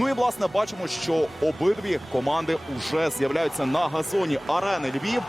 Ну і власне бачимо, що обидві команди вже з'являються на газоні арени Львів.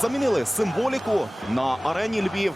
Замінили символіку на арені Львів.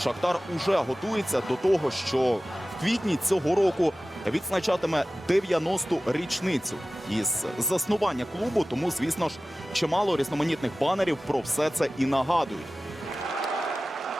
Шахтар уже готується до того, що в квітні цього року відзначатиме 90-ту річницю із заснування клубу. Тому, звісно ж, чимало різноманітних банерів про все це і нагадують.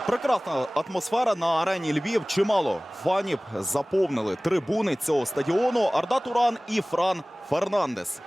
Прекрасна атмосфера на арені Львів. Чимало фанів заповнили трибуни цього стадіону. Арда Туран і Фран Фернандес.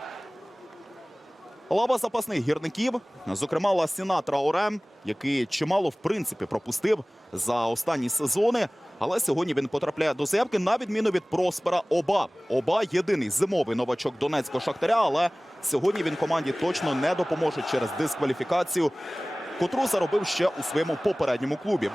Лава запасних гірників, зокрема Ласіна Траоре, який чимало в принципі пропустив за останні сезони. Але сьогодні він потрапляє до заявки на відміну від Проспера Оба. Оба єдиний зимовий новачок Донецького шахтаря, але сьогодні він команді точно не допоможе через дискваліфікацію, котру заробив ще у своєму попередньому клубі.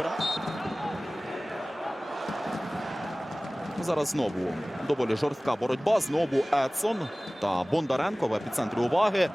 Зараз знову доволі жорстка боротьба. Знову Едсон та Бондаренко в епіцентрі уваги.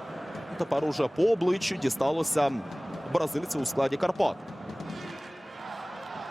Тепер уже по обличчю дісталося бразильцю у складі Карпат.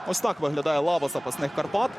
Ось так виглядає лава запасних Карпат.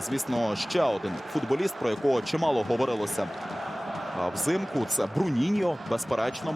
Звісно, ще один футболіст, про якого чимало говорилося взимку. Це Бруніньо, безперечно.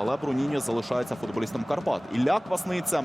Але Бруніньо залишається футболістом Карпат. Ілля Квасниця.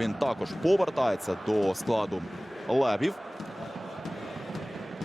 Він також повертається до складу левів.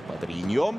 Петріньо.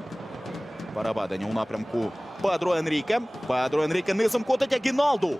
Переведення у напрямку Педро Енріке. Педро Енріке низом котить Агіналду.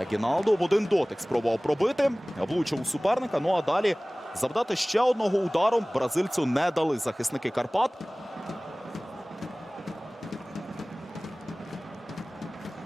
Агіналду в один дотик спробував пробити. Влучив у суперника. Ну а далі завдати ще одного удару бразильцю не дали захисники Карпат.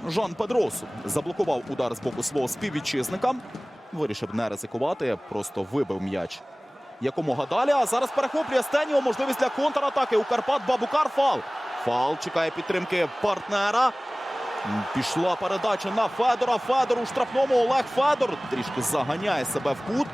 Жан Педросу заблокував удар з боку свого співвітчизника. Вирішив не ризикувати, просто вибив м'яч якомога далі. А зараз перехоплює Стеніо. Можливість для контратаки у Карпат. Бабукар фал. Фал чекає підтримки партнера. Пішла передача на Федора. Федор у штрафному. Олег Федор трішки заганяє себе в кут.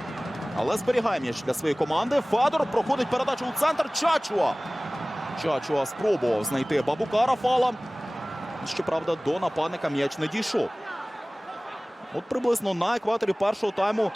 Але зберігає м'яч для своєї команди. Федор проходить передачу у центр. Чачуа. Чачуа спробував знайти Бабукара фала. Щоправда, до нападника м'яч не дійшов. От приблизно на екваторі першого тайму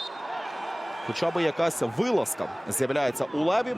хоча б якась вилазка з'являється у леві.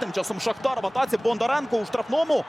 Тим часом Шахтар в атаці Бондаренко у штрафному.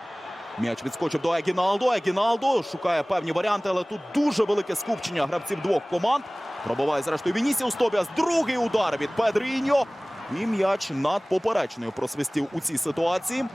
М'яч відскочив до Егіналду. Егіналду шукає певні варіанти, але тут дуже велике скупчення гравців двох команд. Пробиває зрештою Вінісіус Тобіас. Другий удар від Педріньо. І м'яч над поперечною просвистів у цій ситуації.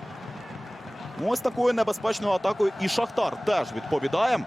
Ось такою небезпечною атакою і Шахтар теж відповідає.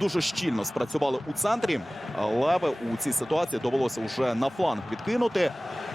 Дуже щільно спрацювали у центрі. Леви у цій ситуації довелося вже на фланг відкинути.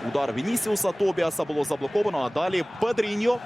Удар Вінісіуса Тобіаса було заблоковано. А далі Педріньо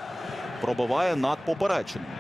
пробиває над поперечиною.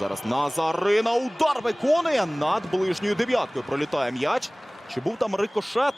Зараз Назарина удар виконує над ближньою дев'яткою. Пролітає м'яч. Чи був там рикошет?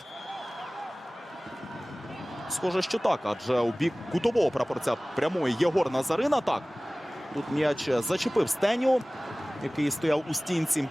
Схоже, що так, адже у бік кутового прапорця прямої Єгор Назарина. Так, тут м'яч зачепив Стеню, який стояв у стінці.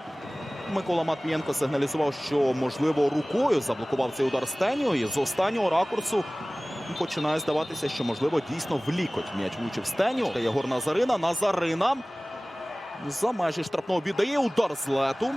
Микола Матвієнко сигналізував, що можливо рукою заблокував цей удар Стеню. І з останнього ракурсу починає здаватися, що можливо дійсно в лікоть м'яч влучив Стеню. Та Єгор Назарина. Назарина за межі штрафного віддає удар з лету.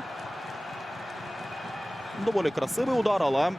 Доволі красивий удар, але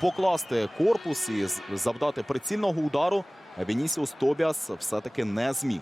покласти корпус і завдати прицільного удару Вінісіус Тобіас все-таки не зміг.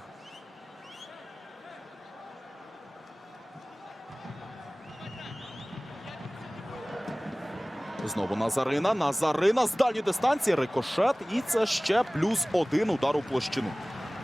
Знову Назарина. Назарина з дальньої дистанції. Рикошет. І це ще плюс один удар у площину.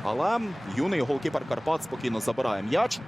Але юний голкіпер Карпат спокійно забирає м'яч.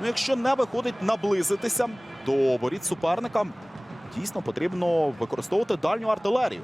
Ну, якщо не виходить наблизитися до воріт суперника, дійсно потрібно використовувати дальню артилерію.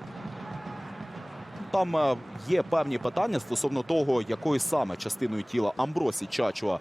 Там е, є певні питання стосовно того, якою саме частиною тіла Амбросі Чачуа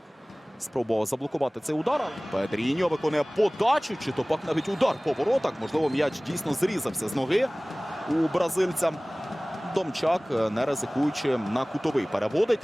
спробував заблокувати цей удар. Педріньо виконує подачу, чи то пак навіть удар по воротах. Можливо, м'яч дійсно зрізався з ноги у бразильця. Домчак, е, не ризикуючи, на кутовий переводить.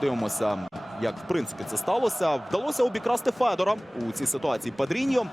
Дивимося, як в принципі це сталося. Вдалося обікрасти Федора у цій ситуації Педріньо.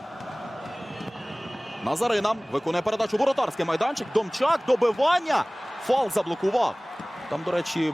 Назарина виконує передачу воротарський майданчик. Домчак добивання. Фал заблокував. Там, до речі,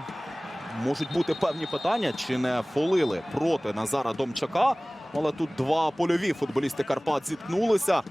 можуть бути певні питання, чи не фолили проти Назара Домчака. Але тут два польові футболісти Карпат зіткнулися.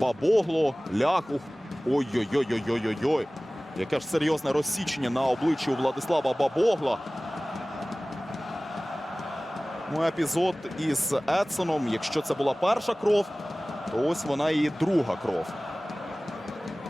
Бабогло, Ляхух. Ой-ой-ой-ой-ой-ой. Яке ж серйозне розсічення на обличчі у Владислава Бабогла. Ну, епізод із Едсоном. Якщо це була перша кров, то ось вона і друга кров.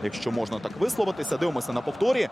Якщо можна так висловитися, дивимося на повторі.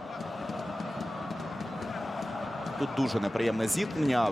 Тут дуже неприємне зіткнення.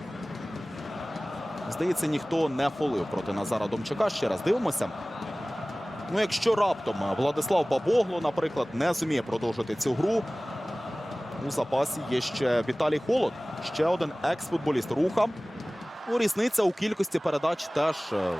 Здається, ніхто не фолив проти Назара Домчака. Ще раз дивимося. Ну, якщо раптом Владислав Бабогло, наприклад, не зуміє продовжити цю гру, у запасі є ще Віталій Холод, ще один екс-футболіст руха. Ну, різниця у кількості передач теж е,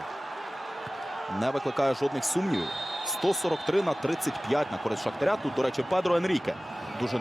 не викликає жодних сумнівів. 143 на 35 на користь Шахтаря. Тут, до речі, Педро Енріке дуже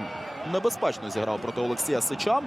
небезпечно зіграв проти Олексія Сича.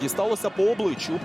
Дісталося по обличчю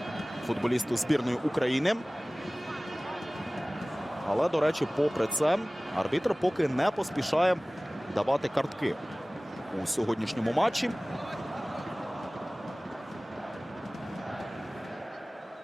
футболісту збірної України. Але, до речі, попри це, арбітр поки не поспішає давати картки у сьогоднішньому матчі.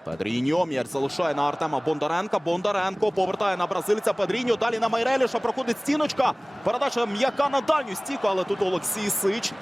Педріньо м'яч залишає на Артема Бондаренка. Бондаренко повертає на бразильця Педріньо. Далі на Майреліша проходить стіночка. Передача м'яка на дальню стійку, але тут Олексій Сич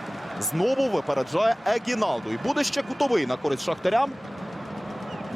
знову випереджає Егіналду. І буде ще кутовий на користь Шахтарям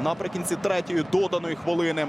наприкінці третьої доданої хвилини.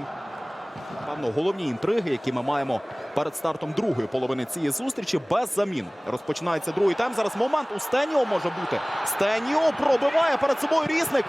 Певно, головні інтриги, які ми маємо перед стартом другої половини цієї зустрічі, без замін. Розпочинається другий тайм. Зараз момент у Стеніо може бути. Стеніо пробиває перед собою різник.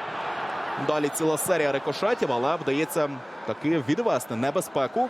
Далі ціла серія рикошетів, але вдається таки відвести небезпеку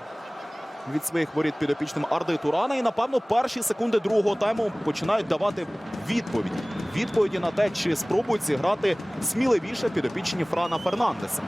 від своїх воріт підопічним Арди Турана. І, напевно, перші секунди другого тайму починають давати відповідь. Відповіді на те, чи спробують зіграти сміливіше підопічні Франа Фернандеса.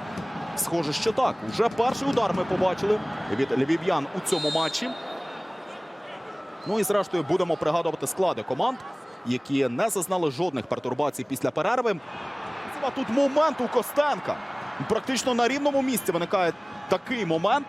Схоже, що так. Уже перший удар ми побачили від львів'ян у цьому матчі. Ну і зрештою будемо пригадувати склади команд, які не зазнали жодних пертурбацій після перерви. А тут момент у Костенка. Практично на рівному місці виникає такий момент.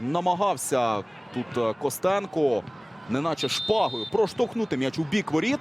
Намагався тут е, Костенко, неначе шпагою, проштовхнути м'яч у бік воріт.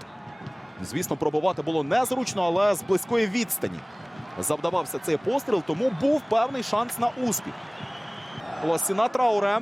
Звісно, пробувати було незручно, але з близької відстані завдавався цей постріл, тому був певний шанс на успіх. Лосіна Трауре.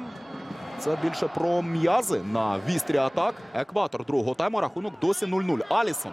Це більше про м'язи на вістрі атак. Екватор другого тайму. Рахунок досі 0-0. Алісон.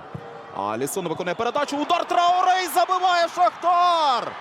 Алісон виконує передачу. Удар Трауре і забиває Шахтар.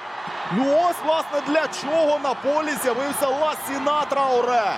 Ну ось, власне, для чого на полі з'явився Ласіна Трауре.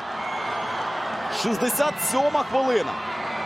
67-ма хвилина.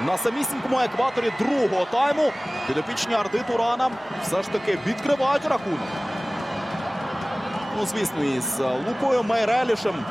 На самісінькому екваторі другого тайму підопічні Арди Турана все ж таки відкривають рахунок. Ну, звісно, із Лукою Майрелішем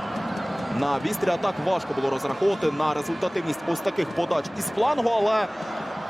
на вістрі атак важко було розраховувати на результативність ось таких подач із флангу, але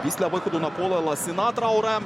після виходу на поле Ласіна Трауре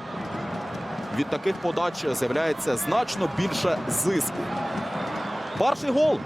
від таких подач з'являється значно більше зиску. Перший гол.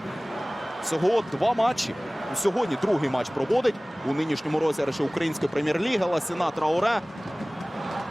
Всього два матчі. Сьогодні другий матч проводить у нинішньому розіграші української прем'єр-ліги Ласіна Трауре.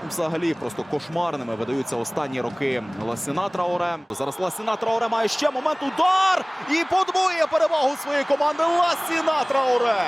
Взагалі просто кошмарними видаються останні роки Ласіна Трауре. Зараз Ласіна Трауре має ще момент. Удар! І подвоює перевагу своєї команди Ласіна Трауре.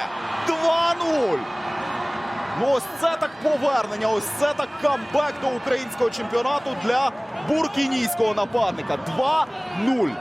2-0. Ну ось це так повернення. Ось це так камбек до українського чемпіонату для буркінійського нападника. 2-0.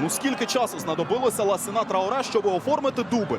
Ну скільки часу знадобилося Ласіна Трауре, щоб оформити дубль?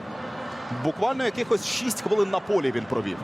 Буквально якихось 6 хвилин на полі він провів.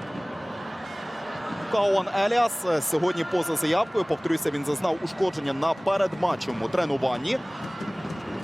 Кауан Еліас е, сьогодні поза заявкою. Повторюся, він зазнав ушкодження на передматчевому тренуванні.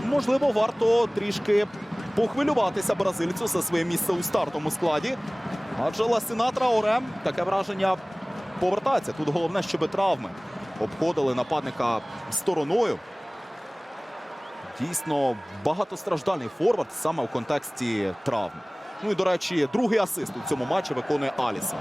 Можливо, варто трішки похвилюватися бразильцю за своє місце у стартовому складі. Адже Ласіна Траоре таке враження повертається. Тут головне, щоб травми обходили нападника стороною. Дійсно багатостраждальний форвард саме в контексті травм. Ну і, до речі, другий асист у цьому матчі виконує Алісон.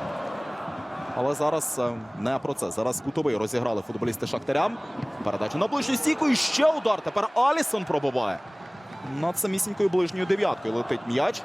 Але зараз е, не про це. Зараз кутовий розіграли футболісти Шахтаря. Передача на ближню стійку. І ще удар. Тепер Алісон пробиває. Над самісінькою ближньою дев'яткою летить м'яч.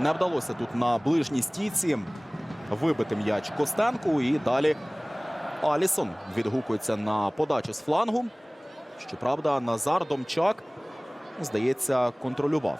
Не вдалося тут на ближній стійці вибити м'яч Костенку. І далі Алісон відгукується на подачу з флангу. Щоправда, Назар Домчак, здається, контролював.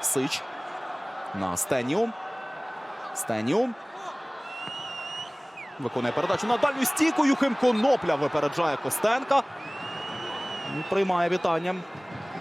Сич на Стеніум. Стеніум. Виконує передачу на дальню стійку. Юхим Конопля випереджає Костенка. Приймає вітання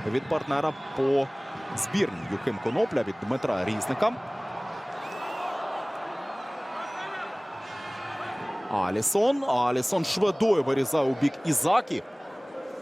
від партнера по збірні. Юхим Конопля від Дмитра Різника. Алісон. Алісон шведою вирізає у бік Ізакі.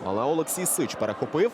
Але Олексій Сич перехопив.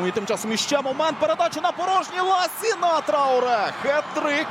Ну і тим часом іще момент. Передача на порожній ласі на Трауре. Хет-трик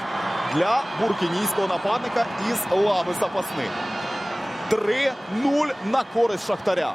для буркінійського нападника із лави запасних. 3-0 на користь Шахтаря.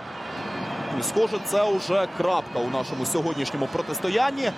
І, схоже, це вже крапка у нашому сьогоднішньому протистоянні.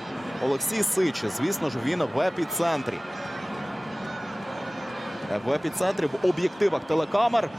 Олексій Сич, звісно ж, він в епіцентрі. В епіцентрі в об'єктивах телекамер.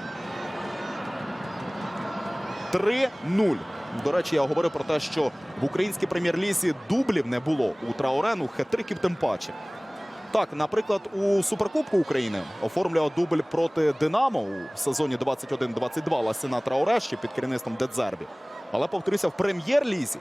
3-0. До речі, я говорив про те, що в українській прем'єр-лізі дублів не було у Траурену, хет-триків тим паче. Так, наприклад, у Суперкубку України оформлював дубль проти Динамо у сезоні 21-22 Ласіна Трауре ще під керівництвом Дедзербі. Але повторюся, в прем'єр-лізі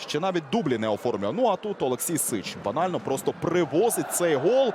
ще навіть дублі не оформлював. Ну а тут Олексій Сич банально просто привозить цей гол.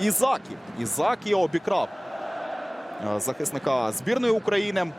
Ізакі. Ізакі обікрав е, захисника збірної України.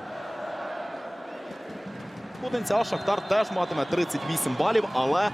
Потенціал Шахтар теж матиме 38 балів, але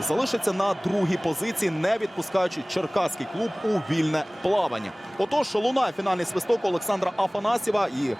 залишиться на другій позиції, не відпускаючи черкаський клуб у вільне плавання. Отож, лунає фінальний свисток Олександра Афанасєва. І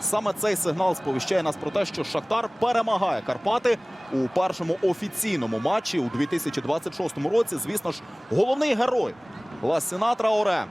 саме цей сигнал сповіщає нас про те, що Шахтар перемагає Карпати у першому офіційному матчі у 2026 році. Звісно ж, головний герой Ласіна Траоре.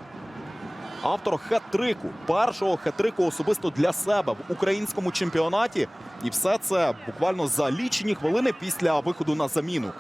Автор хет-трику, першого хет-трику особисто для себе в українському чемпіонаті. І все це буквально за лічені хвилини після виходу на заміну.